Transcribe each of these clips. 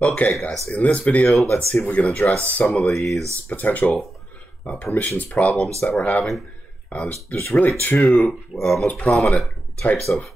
Okay, guys, in this video, let's see if we can address some of these potential uh, permissions problems that we're having. Uh, there's, there's, really two uh, most prominent types of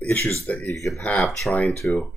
issues that you can have trying to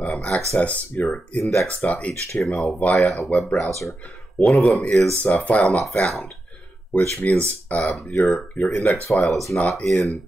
um, access your index.html via a web browser. One of them is uh, file not found, which means um, your your index file is not in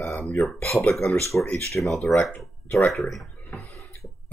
um, your public underscore HTML direct, directory.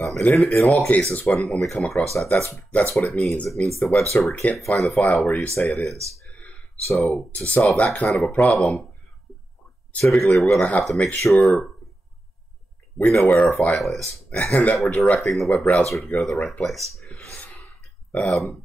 Um, and in, in all cases, when, when we come across that, that's that's what it means. It means the web server can't find the file where you say it is. So to solve that kind of a problem, typically we're going to have to make sure we know where our file is and that we're directing the web browser to go to the right place. Um,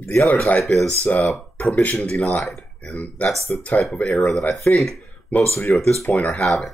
the other type is uh, permission denied, and that's the type of error that I think most of you at this point are having.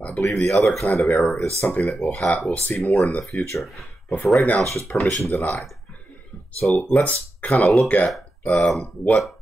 I believe the other kind of error is something that we'll have we'll see more in the future. But for right now, it's just permission denied. So let's kind of look at um, what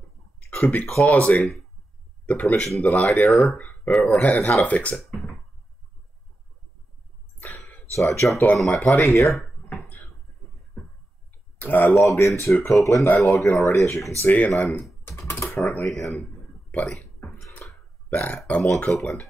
could be causing the permission denied error or, or and how to fix it. So I jumped onto my PuTTY here. I logged into Copeland. I logged in already, as you can see, and I'm currently in PuTTY. That I'm on Copeland.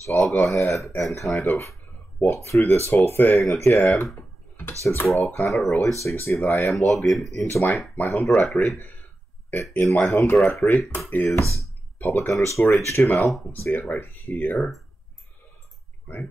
So I'll go ahead and kind of walk through this whole thing again, since we're all kind of early. So you see that I am logged in into my, my home directory. In my home directory is public underscore HTML. See it right here. Right.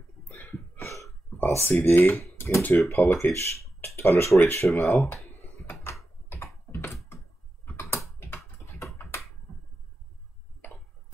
I'll cd into public H underscore HTML.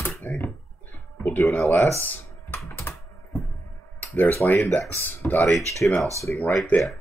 Okay. We'll do an ls there's my index.html sitting right there.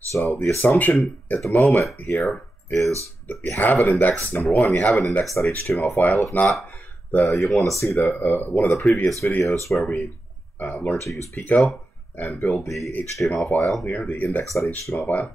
So the assumption at the moment here is that you have an index, number one, you have an index.html file. If not, the, you'll want to see the uh, one of the previous videos where we uh, learned to use Pico and build the HTML file here, the index.html file.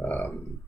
Um,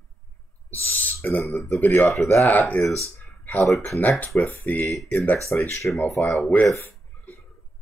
and then the, the video after that is how to connect with the index.html file with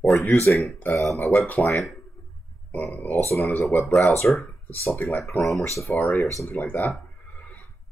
or using um, a web client, uh, also known as a web browser, something like Chrome or Safari or something like that.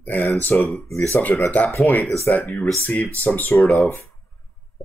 And so the assumption at that point is that you received some sort of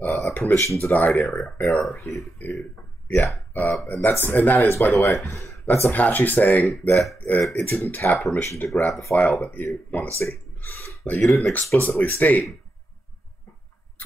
uh, a permission denied error. Error, yeah, uh, and that's and that is, by the way, that's Apache saying that uh, it didn't have permission to grab the file that you want to see. Now, you didn't explicitly state.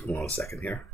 Hold on a second here.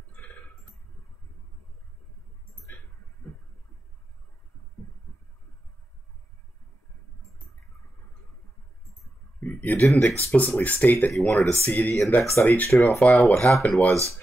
You didn't explicitly state that you wanted to see the index.html file. What happened was,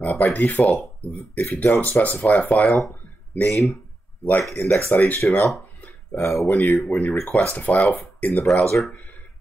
uh, by default, if you don't specify a file name like index.html, uh, when you when you request a file in the browser,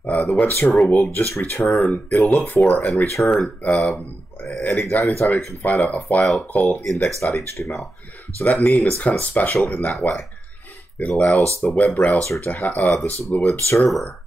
uh, the web server will just return. It'll look for and return um, any anytime it can find a, a file called index.html. So that name is kind of special in that way. It allows the web browser to have uh, the, the web server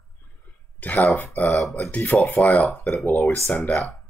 to have uh, a default file that it will always send out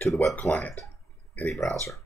to the web client, any browser.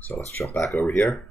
So let's jump back over here.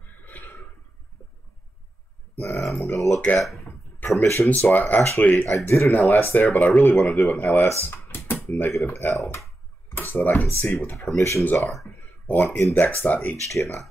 Um, we're going to look at permissions. So I actually, I did an ls there, but I really want to do an ls negative l so that I can see what the permissions are on index.html.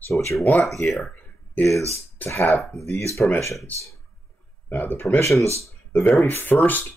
So what you want here is to have these permissions. Now, the permissions, the very first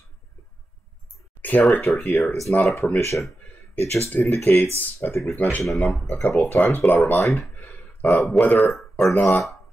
character here is not a permission. It just indicates, I think we've mentioned a, num- a couple of times, but I'll remind, uh, whether or not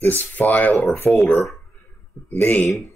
this file or folder name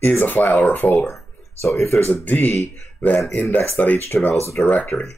is a file or a folder. So if there's a D, then index.html is a directory,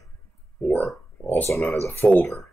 or also known as a folder.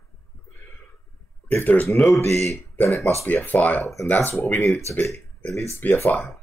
If there's no D, then it must be a file. And that's what we need it to be. It needs to be a file.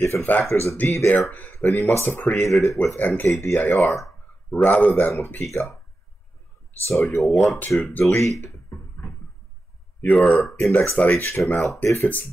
If in fact there's a D there, then you must have created it with mkdir rather than with Pico. So you'll want to delete your index.html if it's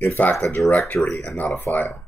in fact a directory and not a file.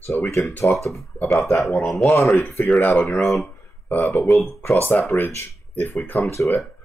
So we can talk to, about that one on one, or you can figure it out on your own. Uh, but we'll cross that bridge if we come to it.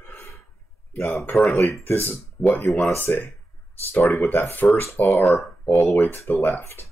Um, currently, this is what you want to see, starting with that first R all the way to the left.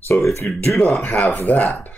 So if you do not have that,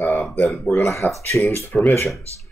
uh, then we're going to have to change the permissions.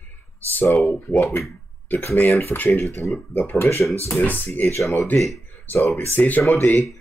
So what we the command for changing the, the permissions is chmod. So it'll be chmod,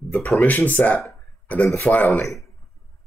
the permission set, and then the file name.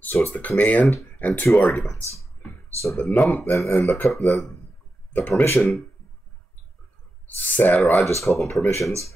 So it's the command and two arguments. So the num and, and the, the the permission set, or I just call them permissions,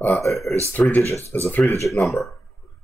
uh, is three digits. Is a three digit number,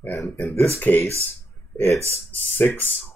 and in this case, it's six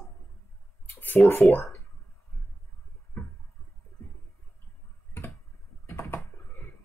four four.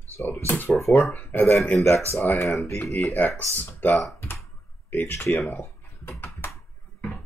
So I'll do 644 and then index index dot html.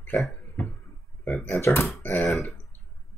Okay. And enter. And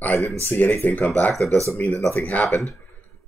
I didn't see anything come back. That doesn't mean that nothing happened.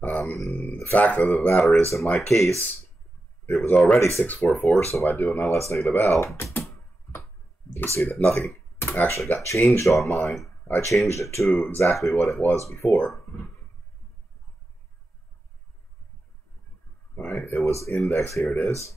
Um, the fact of the matter is, in my case, it was already 644. So if I do an ls negative l, you see that nothing actually got changed on mine. I changed it to exactly what it was before. All right, it was index. Here it is.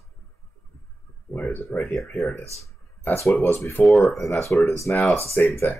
Where is it? Right here. Here it is. That's what it was before, and that's what it is now. It's the same thing.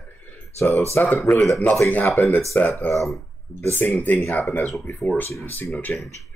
So it's not that really that nothing happened. It's that um, the same thing happened as what before. So you see no change.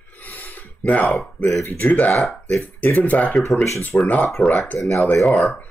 Now, if you do that, if if in fact your permissions were not correct and now they are,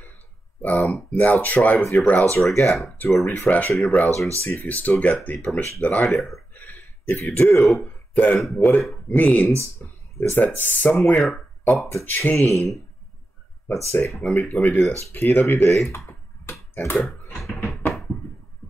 um, now try with your browser again. Do a refresh in your browser and see if you still get the permission denied error. If you do, then what it means is that somewhere up the chain, let's see, let me let me do this. PWD, enter.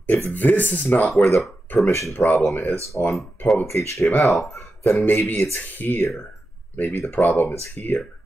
If this is not where the permission problem is on public HTML, then maybe it's here. Maybe the problem is here.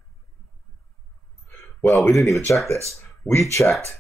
Well, we didn't even check this. We checked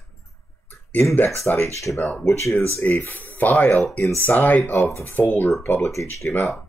index.html, which is a file inside of the folder public HTML.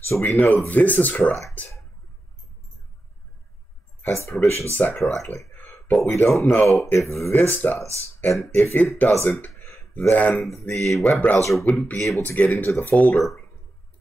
So we know this is correct, has the permissions set correctly. But we don't know if this does. And if it doesn't, then the web browser wouldn't be able to get into the folder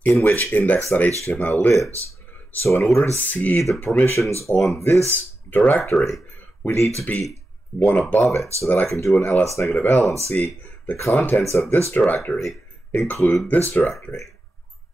in which index.html lives. So in order to see the permissions on this directory, we need to be one above it so that I can do an ls negative l and see the contents of this directory include this directory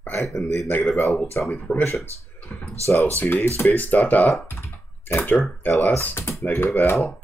right? And the negative L will tell me the permissions. So cd space dot dot, enter ls negative L,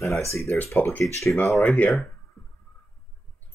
and I see there's public HTML right here.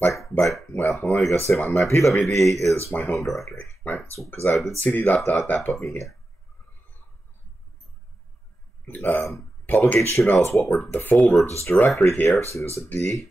My, my well, I'm only to say my, my PWD is my home directory, right? Because I did cd dot dot, that put me here. Um, public HTML is what we're the folder, this directory here. So there's a D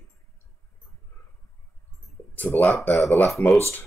to the left, uh, the leftmost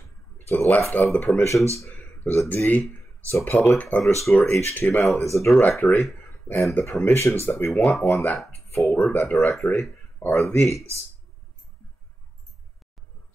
to the left of the permissions, there's a D. So public underscore HTML is a directory, and the permissions that we want on that folder, that directory, are these.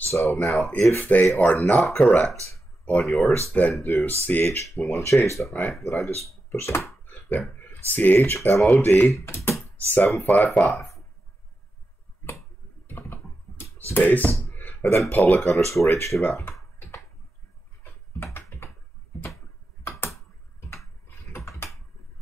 So now, if they are not correct on yours, then do ch. We want to change them, right? Did I just push them there? chmod seven five five space, and then public underscore HTML.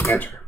enter.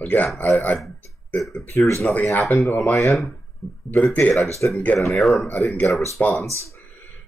Again, I, I, it appears nothing happened on my end, but it did. I just didn't get an error. I didn't get a response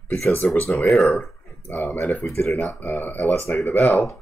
because there was no error. Um, and if we did an uh, ls negative l,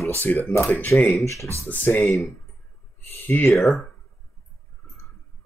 we'll see that nothing changed. It's the same here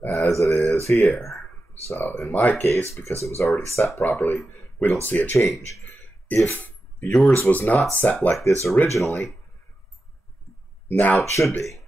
as it is here. So in my case, because it was already set properly, we don't see a change. If yours was not set like this originally. Now it should be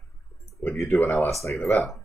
when you do an ls negative l.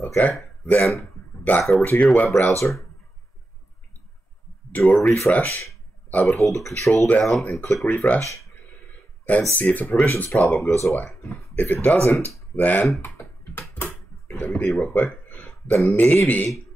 Okay? Then back over to your web browser, do a refresh. I would hold the control down and click refresh and see if the permissions problem goes away. If it doesn't, then PWD real quick, then maybe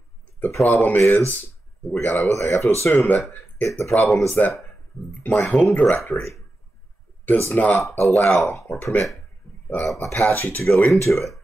the problem is we got to I have to assume that it, the problem is that my home directory does not allow or permit uh, Apache to go into it.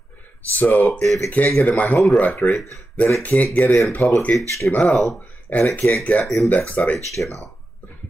So if it can't get in my home directory, then it can't get in public HTML and it can't get index.html.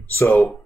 So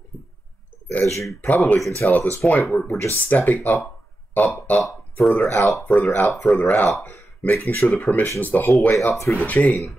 as you probably can tell at this point, we're, we're just stepping up, up, up, further out, further out, further out, making sure the permissions the whole way up through the chain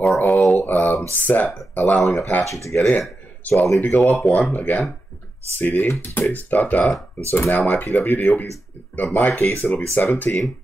are all um, set, allowing Apache to get in. So I'll need to go up one again, cd space dot dot, and so now my PWD will be, in my case, it'll be 17.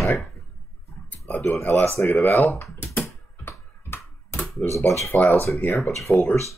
Right. I'll do an ls negative l. There's a bunch of files in here, a bunch of folders.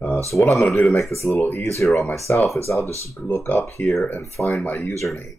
Uh, so what I'm going to do to make this a little easier on myself is I'll just look up here and find my username.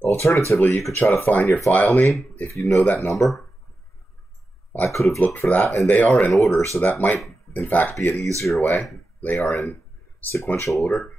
Alternatively, you could try to find your file name if you know that number. I could have looked for that, and they are in order, so that might, in fact, be an easier way. They are in sequential order.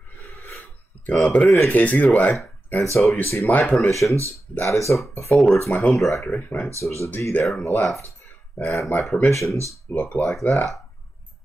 Uh, but in any case, either way, and so you see my permissions, that is a, a, folder, it's my home directory, right? So there's a D there on the left, and my permissions look like that.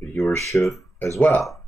Yours should as well.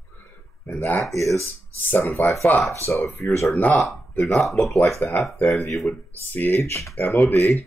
And that is 755. So if yours are not, do not look like that, then you would chmod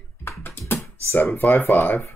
755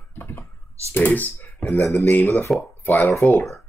space, and then the name of the file or folder,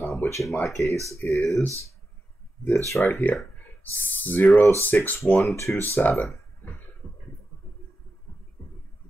um, which in my case is this right here. 06127.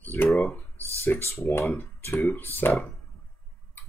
06127.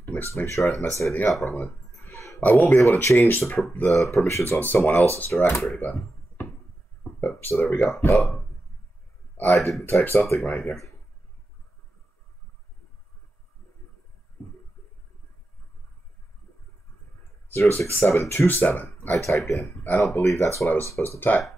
Make, make sure I don't mess anything up. I'm gonna, I won't be able to change the, per, the permissions on someone else's directory, but oh, so there we go. Oh, I didn't type something right here. 06727 I typed in. I don't believe that's what I was supposed to type.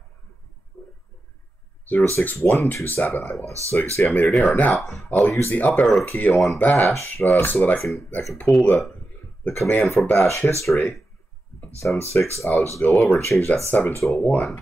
06127 I was. So you see I made an error. Now, I'll use the up arrow key on bash uh, so that I can I can pull the, the command from bash history. 76, I'll just go over and change that 7 to a 1.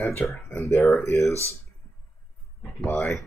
Enter. And there is my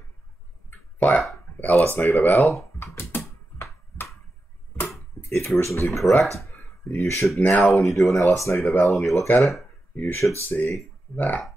file. ls negative l if yours was incorrect, you should now, when you do an ls negative L and you look at it, you should see that.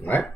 All right?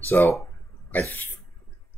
So, I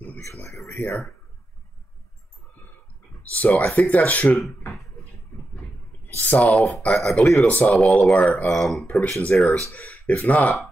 let me come back over here. So I think that should solve. I, I believe it'll solve all of our um, permissions errors. If not,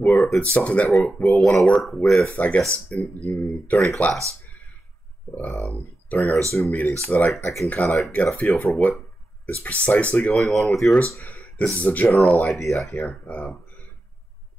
we're, it's something that we'll, we'll want to work with, I guess, in, in, during class, um, during our Zoom meetings, so that I, I can kind of get a feel for what is precisely going on with yours. This is a general idea here. Um,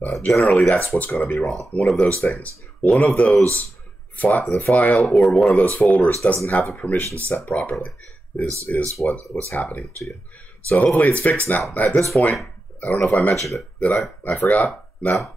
uh, generally, that's what's going to be wrong. One of those things. One of those, fi- the file or one of those folders doesn't have the permissions set properly. Is is what what's happening to you. So hopefully it's fixed now. At this point, I don't know if I mentioned it. Did I? I forgot. No?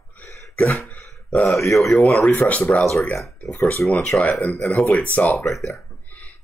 Uh, you'll, you'll want to refresh the browser again. Of course, we want to try it, and, and hopefully it's solved right there.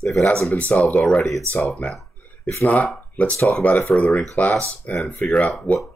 If it hasn't been solved already, it's solved now. If not, let's talk about it further in class and figure out what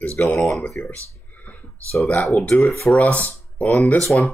is going on with yours. So that will do it for us on this one.